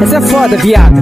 Essa é foda, viado.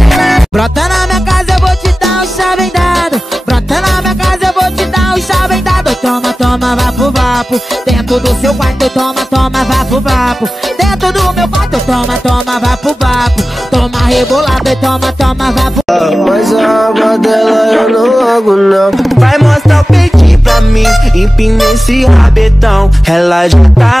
Brota na minha casa, eu vou te dar um chave dado. Brota na minha casa, eu vou te dar um chave dado. Toma, toma, vapo, vapo. Dentro do seu quarto, toma, toma, vapo, vapo. Dentro do meu quarto, toma, toma, vapo, vapo. Toma rebolado e toma, toma, vapo. Mas a aba dela logo não Vai mostrar o peitinho pra mim Empina esse rabetão. Ela já tá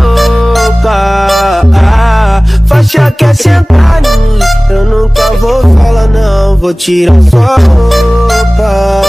louca. Faixa quer sentar em mim. Eu nunca vou falar não Vou tirar sua roupa.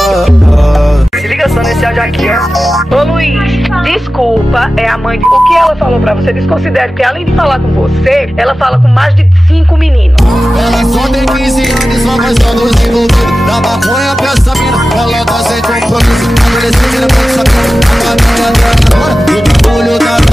Só nesse ó. Ô Luiz, desculpa, é a mãe de. O que ela falou pra você? Desconsidere, porque além de falar com você, ela fala com mais de cinco meninos. Ela só tem 15 anos, só só dos envolvidos Da maconha pra essa mina, ela tá sem compromisso Adolescente não pode saber, a caminha dela agora E o bagulho da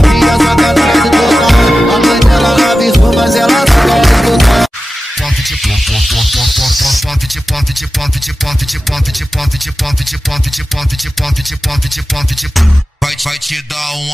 Vai, vai te dar um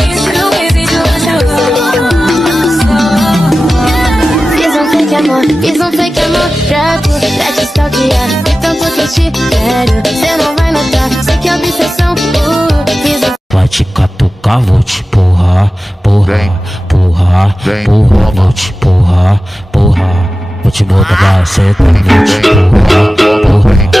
de amor, fiz um fake amor pra tu, pra te stalkear E tanto que te quero, cê não vai notar Sei que é obsessão, uh, fiz um Vai te catucar, vou te porrar, porrar, porrar, porrar, vou te porrar, porrar. Vou te botar pra sentar, vou te porrar, porrar,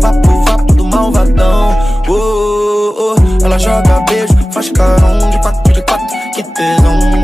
vapo, do malvadão oh, oh, oh. Ela joga beijo, faz carão De quatro, de quatro, que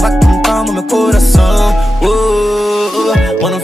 Vai meu coração oh, oh, oh. Mano,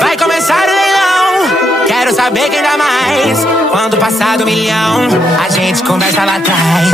Vai começar o leilão. Quero saber quem dá mais. Quando passar do milhão, a gente conversa lá atrás.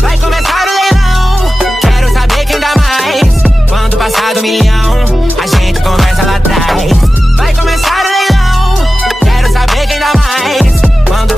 Vai começar o leilão. Quero saber quem dá mais. Quando passar do milhão, a gente conversa lá atrás.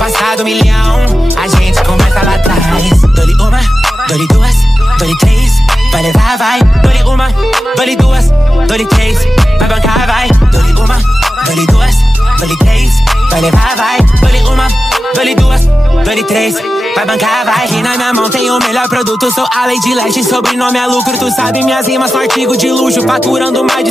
Quando passar do milhão, a gente conversa lá atrás. Dole uma, dole duas, dole três. Vai levar, vai. Dole uma, dole duas, dole três. Vai bancar, vai. Dole uma, dole duas, dole três. Vai levar, vai. Dole uma, dole duas, dole três. Vai bancar, vai. Aqui na minha mão tem o melhor produto. Sou a Lady Leste, sobrenome é lucro. Tu sabe, minhas rimas são artigo de luxo. Faturando mais de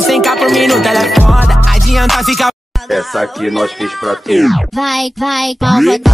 100k por minuto. Ela é foda. Adianta ficar. Essa aqui nós fiz pra tu. Vai, vai, malvadão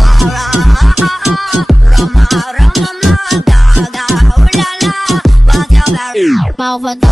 Malvadão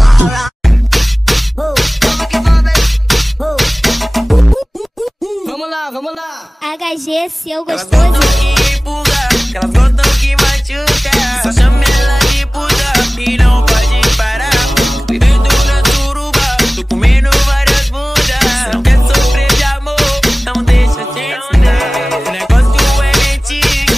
Vamos lá, vamos lá. HG, seu gostoso. que empurra Elas gostam que machuca Só chama ela de puta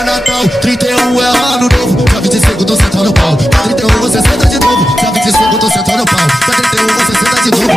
é Natal, 31 é ano novo Dia 25 tô sentando no pau Dia 31 você senta de novo Dia 25 tô sentando no pau Dia 31 você senta de novo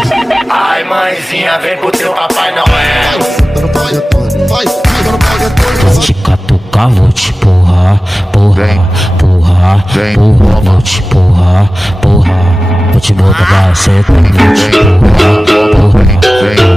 Ai, mãezinha, vem pro teu Papai Noel. Dando pau detone, vai, vai dando pau detone Vou te catucar, vou te porrar, porrar, porrar, porrar, vou te porrar, porrar. Vou te botar pra sentar, vou te porrar, porrar, porrar,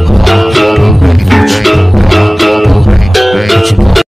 porrar, vou te porrar, porrar,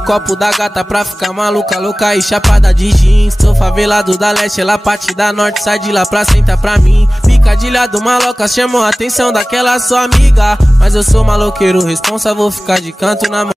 copo da gata pra ficar maluca, louca e chapada de jeans. Sou favelado da leste, ela parte da norte, sai de lá pra sentar pra mim. Picadilha do maloca chamou a atenção daquela sua amiga. Mas eu sou maloqueiro, responsa, vou ficar de canto na mão.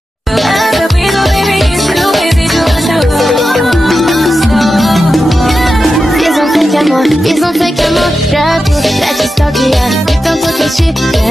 Amor, amor pra te stalkear. Que te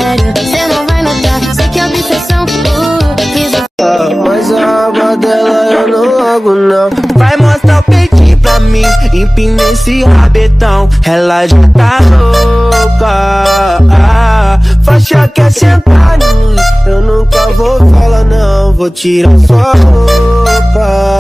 mim, empina esse rabetão. Ela já tá louca. Ah, faixa quer sentar em mim. Eu nunca vou falar não, vou tirar sua roupa.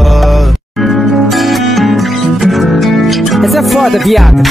Ah. Essa é foda, viado.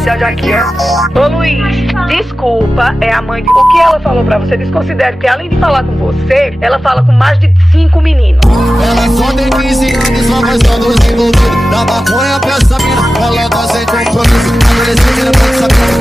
Nesse áudio aqui, ó. Ô Luiz, desculpa, é a mãe de. O que ela falou pra você? Desconsidere, porque além de falar com você, ela fala com mais de cinco meninos. Ela só tem 15 anos, só faz anos envolvidos Na maconha pra essa mina, ela tá sem compromisso Adolescente não pode saber,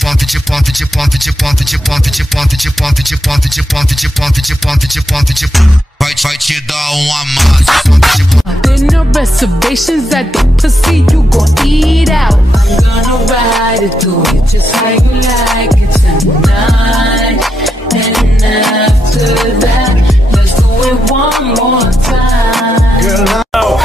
porte de porte de porte de porte de porte de porte de porte de porte de porte de porte de porte de porte de Vai, vai te dar um There no reservations at the pussy, you gon' eat out. I'm gonna ride it through it just like you like it tonight. And after that, let's do it one more time.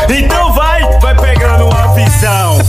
Então vai, vai pegando a visão.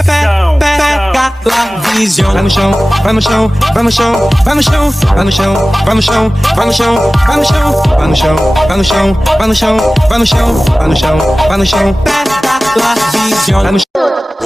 Pega lá, visão. Vai no chão, vai no chão, vai no chão, vai no chão, vai no chão, vai no chão, vai no chão, vai no chão, vai no chão, vai no chão, vai no chão, vai no chão, vai no chão, vai no chão. Vai no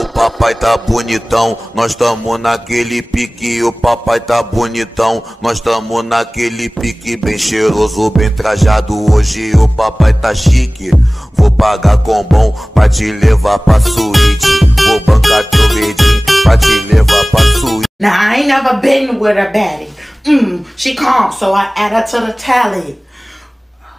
O papai tá bonitão, nós tamo naquele pique. O papai tá bonitão, nós tamo naquele pique. Bem cheiroso, bem trajado. Hoje o papai tá chique. Vou pagar com bom pra te levar pra suíte. Vou bancar teu verdinho pra te levar pra suíte. Now I ain't never been with a baddie. Mm, she calm, so I add her to the tally.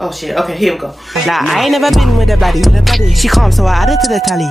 Oh shit, okay, here we go. Nah, I ain't never been with a baddie. She calm, so I added to the tally.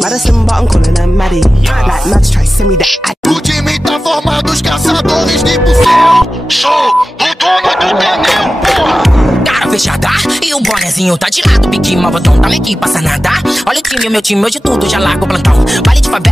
Madison button calling her Maddie. Like Mads try send me that. O time tá formado, os caçadores de bucel Sou o dono do porra Cara fechada e o bonezinho tá de lado. Pique malvadão, tá aqui, passa nada. Olha o time, meu time, hoje tudo já largo o plantão. Baile de favela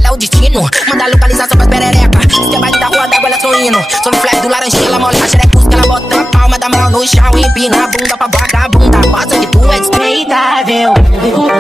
o destino. Manda localização pras perereca. Se é da rua d'água, ela sorrindo. Sob flash do laranjinha, ela molha a xerecus que ela bota na palma da mão no chão. Empina a bunda pra vagabunda. Mostra que tu é Respeitável,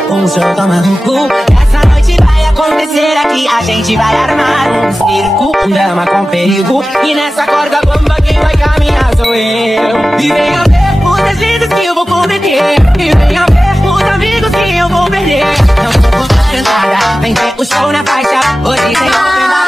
com o seu maluco. Essa noite vai acontecer aqui. A gente vai armar um circo, um drama com perigo. E nessa corda bomba quem vai caminhar sou eu. E venha ver os deslizes que eu vou cometer. E venha ver os amigos que eu vou perder. Não a cantada, vem ver o show na faixa. Hoje tem open bar,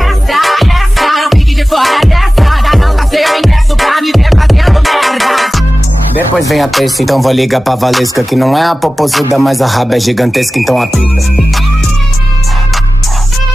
Essa, essa, não fique de fora dessa. Dá não tá seu ingresso pra me ver fazendo merda. Depois vem a terça, então vou ligar pra Valesca Que não é a popozuda, mas a raba é gigantesca, então a pica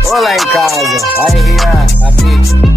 Olá em casa, aí Rian, a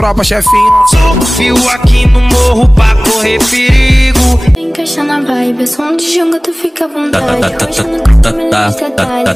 tropa, chefinho. fio aqui no morro pra correr perigo. Encaixa na vibe, é som de junga, tu fica à vontade. tá, tá, tá, tá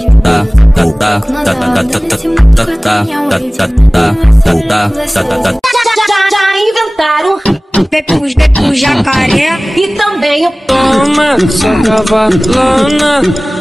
pepus, pepus, jacaré e também o toma, tá, cavalona.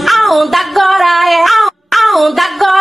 A onda agora é a, a onda agora.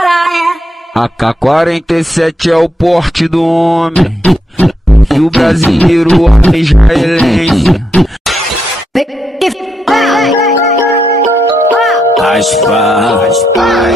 AK-47 é o porte do homem. E o brasileiro é israelense. Raspa,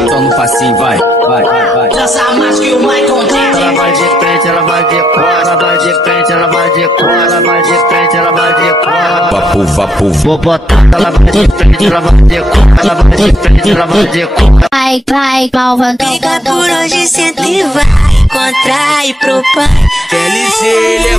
só no passinho, vai, vai, vai, vai. Dança mais que o Michael Jackson. Ela vai de frente, ela vai de cor, ela vai de frente, ela vai de cor, ela vai de frente, ela vai de cor. Vapo, vapo, Vou botar, ela vai de frente, ela vai de cor, ela vai de frente, ela vai de cor. Vai, vai, malvadão. Fica por hoje, senta e vai. Contrai pro pai. LG, ele é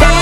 da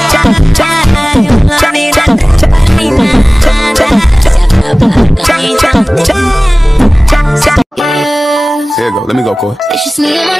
Here you go. Let me go, Corey.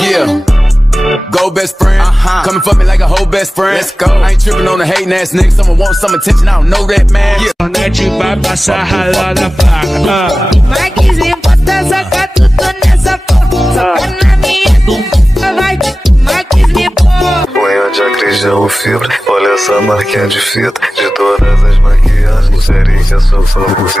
Yeah. Go best friend. Uh-huh. Coming for me like a whole best friend. Let's go. I ain't tripping on the hating ass nigga. Someone wants some attention. I don't know that man. Yeah. Net vai passar ralando a placa. Marquezinho, bota soca tudo nessa porra. Soca na minha bunda, vai. Marquezinho, porra. Unha de acrijão, fibra, olha essa marquinha de fita De todas as maquiagens, pulseirinha, sofá Você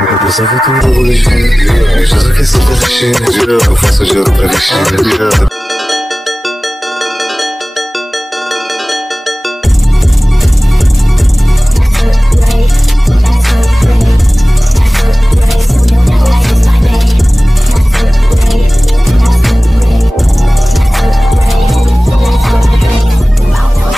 pensava que eu vou vestir Me diz o que você tá vestindo Eu faço juro pra vestir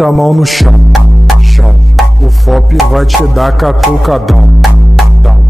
Bota a mão no chão, chão. O FOP vai te dar catucadão. Dão.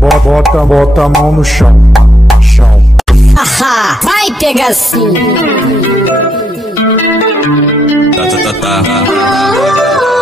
Bo- Bota, bota a mão no chão, chão. Haha, vai pegar assim. Tá, tá, tá, tá.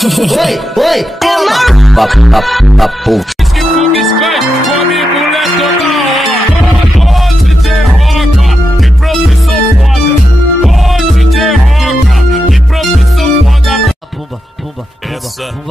Oi, oi, Papo. Pumba,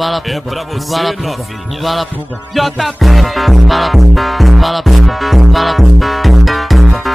pumba, pumba la pumba, pra você, pumba la pumba, novinha. pumba la pumba. JP. Pumba la pumba, pumba la pumba, pumba la pumba,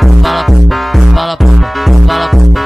pumba la pumba, pumba la pumba, pumba la pumba,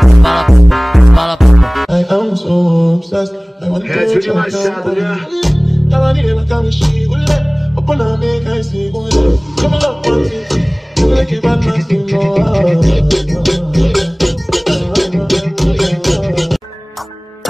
pumba la pumba, pumba la pumba. I am so obsessed. I want to touch your tongue.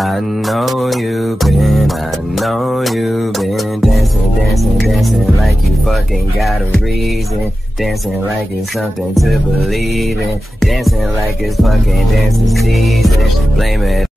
I know you've been, I know you've been dancing, dancing, dancing like you fucking got a reason. Dancing like it's something to believe in. Dancing like it's fucking dancing season. Blame it.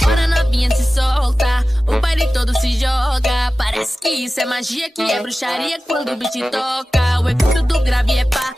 Agora novinha se solta, o baile todo se joga. Parece que isso é magia, que é bruxaria quando o beat toca. O efeito do grave é pá,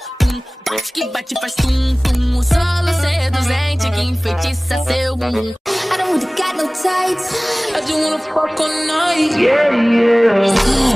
que bate faz tum, tum. O solo seduzente que enfeitiça seu bumbum. I don't really got no tights, I just wanna fuck all night. Yeah, yeah.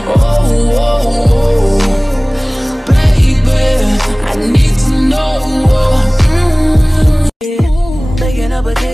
Oh, oh, oh, baby, I need to know.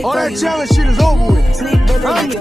All that challenge shit is over with.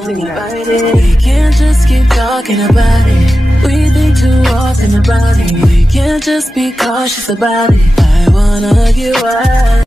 We can't just keep talking about it. We too often about it. We can't just be cautious about it. I wanna get wild.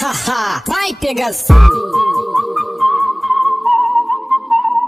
Haha, vai pegar.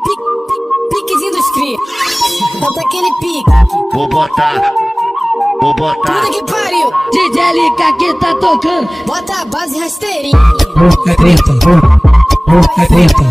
Pique, pique, piquezinho dos cria. Bota aquele pique. Vou botar, vou botar. Puta que pariu. DJ LK que tá tocando. Bota a base rasteirinha. É treta, é treta.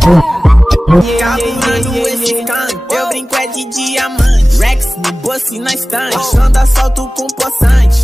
Capurando esse canto, eu brinco é de diamante No bolso e na estante Achando assalto com poçante.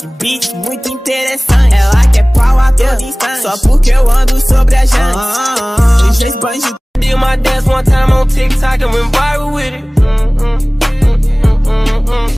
Que beat muito interessante. Ela quer pau a todo instante. Só porque eu ando sobre a jante DJ Sponge Did my dance one time on TikTok and went viral with it.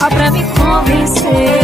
Ó pra me convencer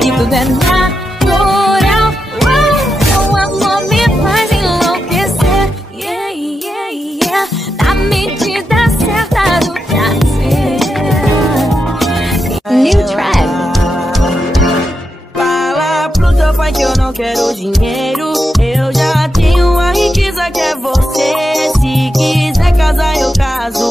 que tudo é natural.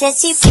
Você se foi,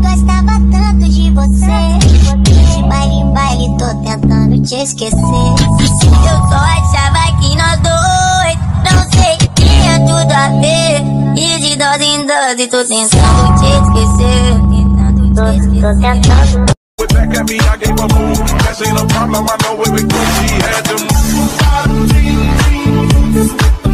gostava tanto de você. De baile em baile, tô tentando te esquecer. Eu só achava que nós dois, não sei, tinha tudo a ver. E de dose em dose, tô tentando te esquecer. Tentando te esquecer. Tô, tô tentando. back at me, I gave a move. That ain't a problem, I know it Gucci had them.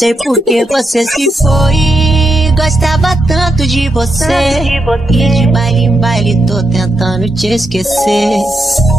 Sei por que você se foi. Gostava tanto de você. E de baile em baile tô tentando te esquecer.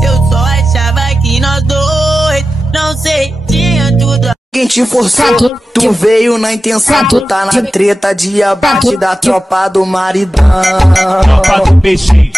Eu só achava que nós dois, não sei, tinha tudo. Quem te forçou, tu veio na intenção, tu tá na treta de abate da tropa do maridão. Tropa do peixe.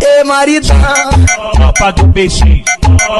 Ê, maridão. Tropa do peixe.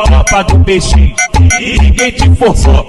Tropa do peixe. E ninguém te forçou.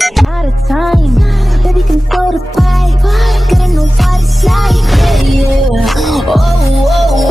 out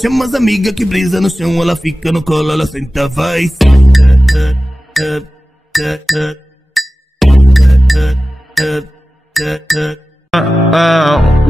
Chama as amigas que brisa no chão, ela fica no colo, ela senta, vai.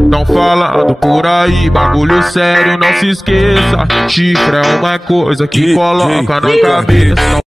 Não falando por aí, bagulho sério, não se esqueça. Chifre é uma coisa que coloca na cabeça.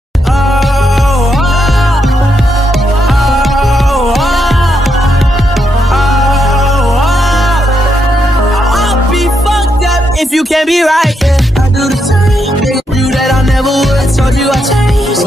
If you can't be right. Yeah, I do the same. Gon' do that I never would. Told you I changed.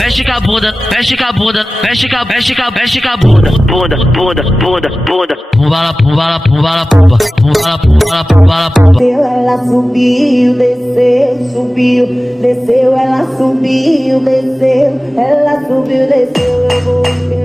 Mexe com a bunda, mexe com a bunda, mexe com a, mexe com a, mexe com a bunda. Bunda, bunda, bunda, bunda. Pumbala, pumbala, pumbala, pumba. Pumbala, pumbala, pumbala, pumba. Desceu, ela subiu, desceu, subiu, desceu, ela subiu, desceu, ela subiu, desceu, eu vou.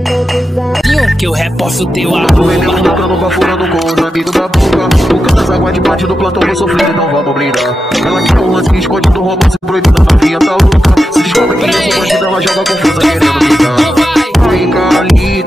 Que eu reposto teu Veneno arroba. tocando, bafurando com os amigos da boca. O canto das águas de bate do plantão vou sofrer, então vamos brindar. Ela quer um lance esconde do romance proibido, a novinha tá louca. Se descobre que eu sou bandida, ela joga confusa querendo. Vem cá ali.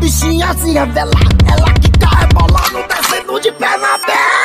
Bichinha se revela, ela que tá rebolando, descendo de perna aberta, muito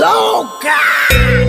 louca!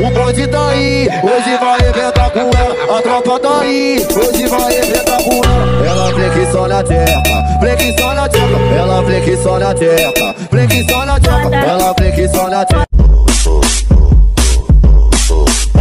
O bonde tá aí, hoje vai inventar com ela. A tropa tá aí, hoje vai inventar com ela. Ela fleque só na teca, fleque só na teca. Ela fleque só na teca, fleque só na teca. Ela fleque só na teca.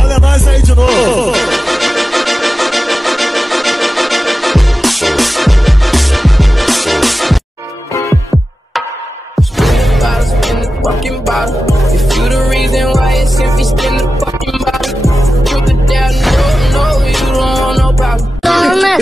Olha nós é aí de novo.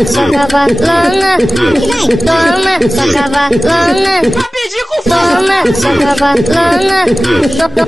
sacava lona, toma, sacava lona, toma, sacava lona, toma,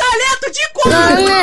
talento de cor. chama,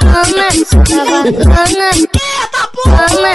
toma, sacava lona, eita porra, toma.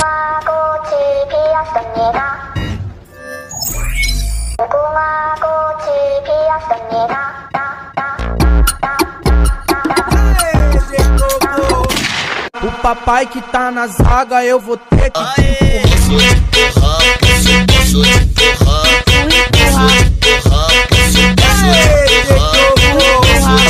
O papai que tá na zaga, eu vou ter que. Aê.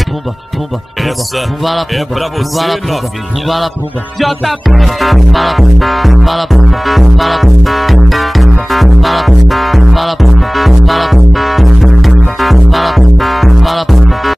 Pumba, pumba, é pra você, pumba, pumba, pumba. pumba, Pumba. pumba, pumba. pumba, pumba. pumba, pumba. pumba, pumba. pumba, pumba. pumba, pumba. pumba, pumba.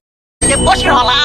Depois que rolar.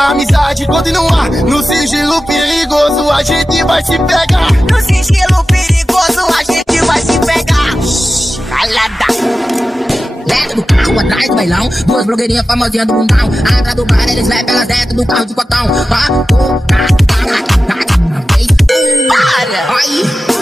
Pra amizade continuar, no sigilo perigoso a gente vai se pegar. No sigilo perigoso a gente vai se pegar. Calada. Dentro do carro, atrás do bailão Duas blogueirinhas famosinhas do mundão Atrás do bar, eles levam elas dentro do carro de cotão Vá, cá, cá, cá, cá, uma vez, para Aí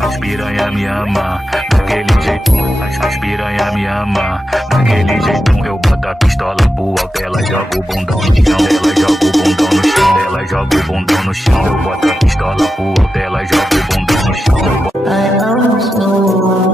as piranha me ama, daquele jeito, as, as piranha me ama, daquele jeito eu boto a pistola pro alto, ela joga o bundão no chão, ela joga o bundão no chão, ela joga o bundão no chão, eu boto a pistola pro alto, ela joga o bundão no chão. I am so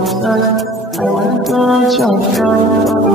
upset, I want to jump out.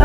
I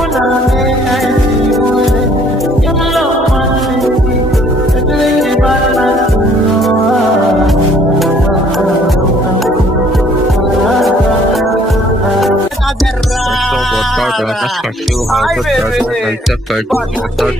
want to nas safadinhas,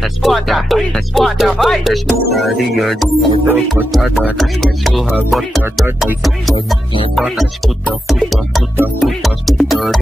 nas putas, nas putas, nas putarias de bunda botada nas cachorra botada nas safadinhas, nas putas, puta, puta, puta, puta.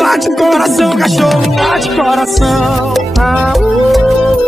Late coração, cachorro, late coração. Ah, uh.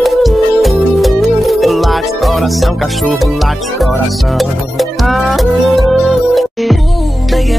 Late coração, cachorro, late coração.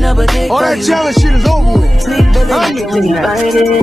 All that jealous shit is over with.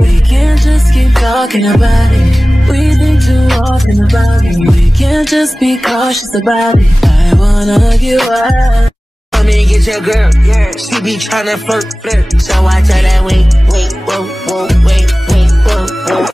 We can't just keep talking about it. We think too often about it. We can't just be cautious about it. I wanna get wild. Come and get your girl. yeah. She be tryna flirt, flirt. So I tell that wait, wait, whoa, whoa, wait, wait, whoa, whoa.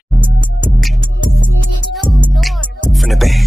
From the back,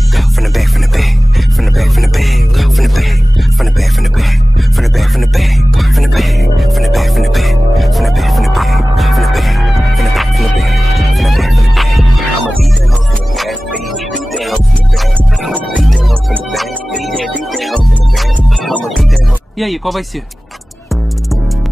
qual vai ser?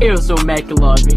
Eu sou o McLovin.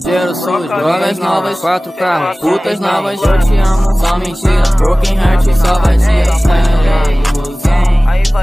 Zero sou drogas novas, quatro carros, putas novas, eu te amo, só mentira, broken heart, só vazia, era ilusão,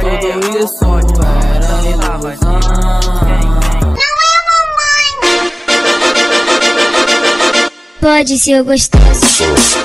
tudo isso era ilusão. Pode ser gostoso.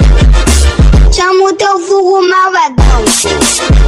Chama o teu vulgo malvadão.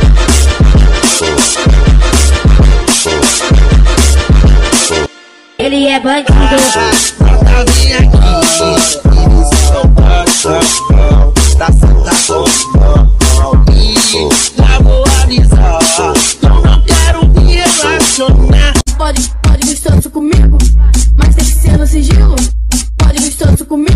Ele é bandido.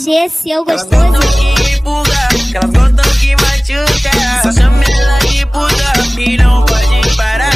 HG, seu Elas gostoso. gostam que empurra, elas gostam que machuca. Só chama ela de puta e não pode parar.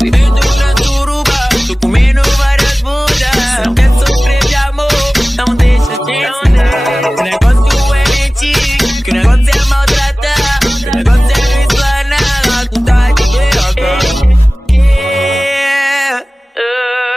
Vivendo na suruba, tô comendo várias bundas. Não quer sofrer de amor, não deixa de andar. O negócio é mentir, que o negócio é maltratar. Que o negócio é me explanar, tu tá de piroca.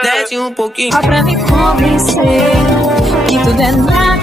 Desce um pouquinho. Só pra me convencer que tudo é natural.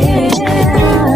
yeah.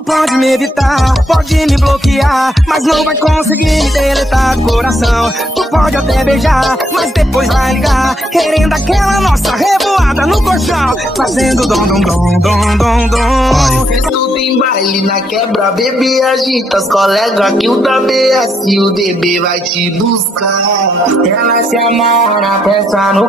Tu pode me evitar, pode me bloquear, mas não vai conseguir me deletar do coração. Tu pode até beijar, mas depois vai ligar, querendo aquela nossa revoada no colchão, fazendo dom dom dom dom dom dom. Tudo em baile na quebra, bebê agita as colegas que o da BS o DB vai te buscar. Ela se amarra peça no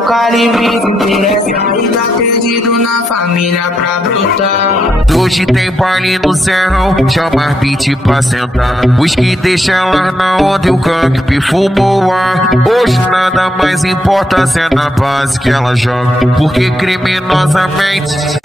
calibre, se interessa e tá perdido na família pra brotar. Hoje tem baile no serrão, chama as beat pra sentar. Os que deixam ela na onda e o canque fumou ar. Hoje nada mais importa se é na base que ela joga. Porque criminosamente.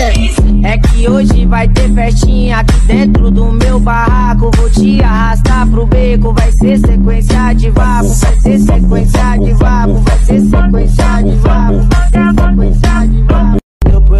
É que hoje vai ter festinha aqui dentro do meu barraco. Vou te arrastar pro beco, vai ser sequência de vapo, vai ser sequência de vapo, vai ser sequência de vapo, vai ser sequência.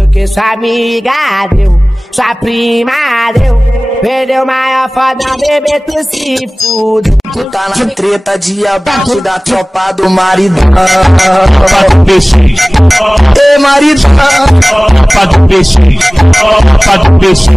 Porque sua amiga deu, sua prima deu, perdeu maior foda, bebê, tu se fude. Tu tá na treta de abaixo da tropa do maridão. Peixe, Ê, maridão. tropa do peixe, tropa do peixe,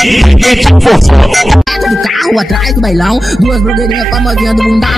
te fofo. Dentro do carro, atrás do bailão Duas blogueirinhas famosinhas do bundão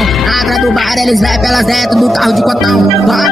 Atrás do bar, eles rap, elas dentro do carro de cotão Vai,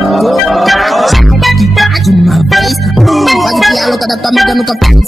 vez que a louca da tua amiga nunca fez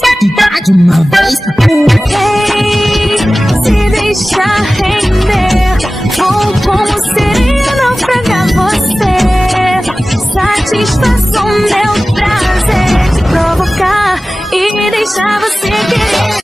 de uma vez Ei, se deixar render, vou como sereia naufragar você. Satisfação, meu prazer te provocar e deixar você querer.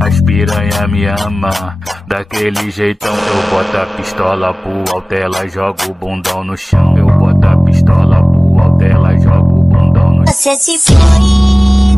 As piranha me ama Daquele jeitão Eu boto a pistola pro alto Ela joga o bundão no chão Eu boto a pistola pro alto Ela joga o abandono. Você se foi,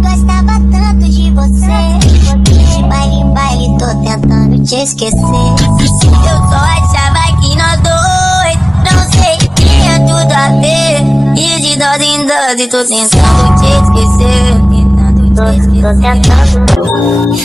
gostava tanto de você. De baile em baile, tô tentando te esquecer. Eu só achava que nós dois, não sei, tinha tudo a ver. E de dose em dose, tô tentando te esquecer. Tentando tô tentando.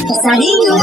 Passarinho,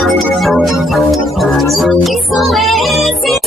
que sou esse?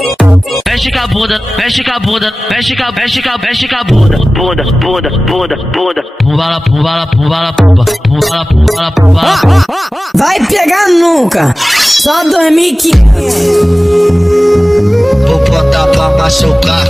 Mexe com a bunda, mexe com a bunda, mexe com a, mexe com a, mexe com a bunda. Bunda, bunda, bunda, bunda. Pumbala, pumbala, pumbala, pumba. Pumbala, pumbala, pumbala. Vai pegar nunca. Só 2015. Vou botar pra machucar.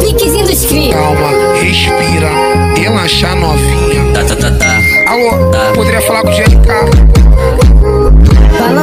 Piquezinho dos crios. Calma, respira, relaxa novinha. Tá, tá, tá, tá. Alô, poderia falar com o GLK?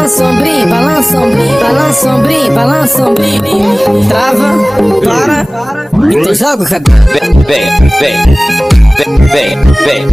Balança ombrinho, balança ombrinho, balança ombrinho, balança ombrinho. Trava, para, então joga o cabelo. Vem, vem, vem, vem, vem.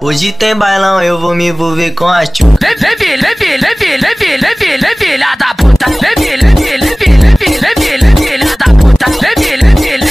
Hoje tem bailão, eu vou me envolver com a tio. Vem, vem, vem, vem, vem, vem, vem, vem, vem, filha da puta. Vem, vem, vem, vem, vem, vem, vem, filha da puta. Vem, vem, vem,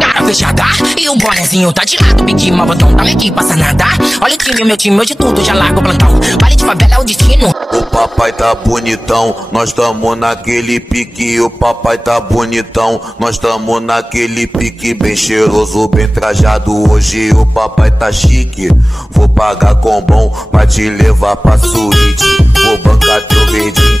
Fechada e o bonezinho tá de lado, biquinho, mal botão, dá aqui, passa nada. Olha o time, meu time, hoje tudo já larga o plantão. Vale de favela é o destino. O papai tá bonitão, nós tamo naquele pique. O papai tá bonitão, nós tamo naquele pique. Bem cheiroso, bem trajado. Hoje o papai tá chique. Vou pagar com bom pra te levar pra suíte. Vou bancar teu verdinho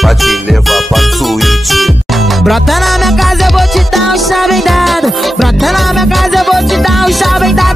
pra te levar pra suíte. Brota na minha casa, eu vou te dar um chave dado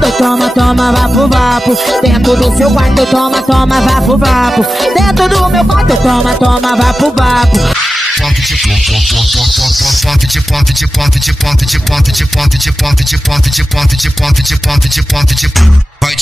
quarto, toma, toma, vapo, vapo. Dentro do seu quarto, toma, toma, vapo, vapo. Dentro do meu quarto, toma, toma, vapo, vapo.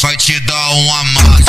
Vai te dar um amasso.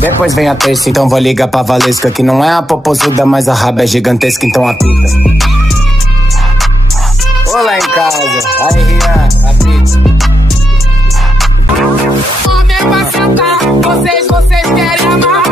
Depois vem a terça, então vou ligar pra Valesca Que não é a popozuda, mas a raba é gigantesca, então apita Olá em casa, aí Rian, apita amar.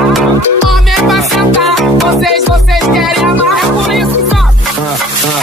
Homem pra sentar, vocês, vocês querem amar. É por isso que sabe.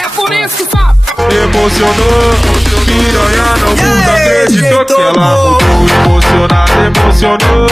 É por isso que sabe. Emocionou, piranha não muda, acreditou que ela mudou Emocionada, emocionou,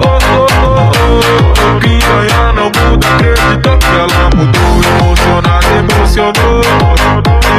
oh, oh, oh, oh. Piranha não muda, acreditou que ela mudou Emocionada, emocionou,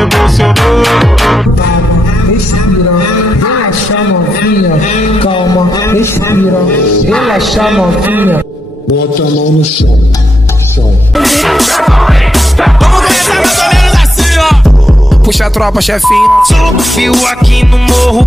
emocionou Respira, relaxa novinha, calma, respira, relaxa novinha. Bota a mão no chão, chão. Vamos começar mais ou menos assim, ó. Puxa a tropa, chefinho. Subiu aqui no morro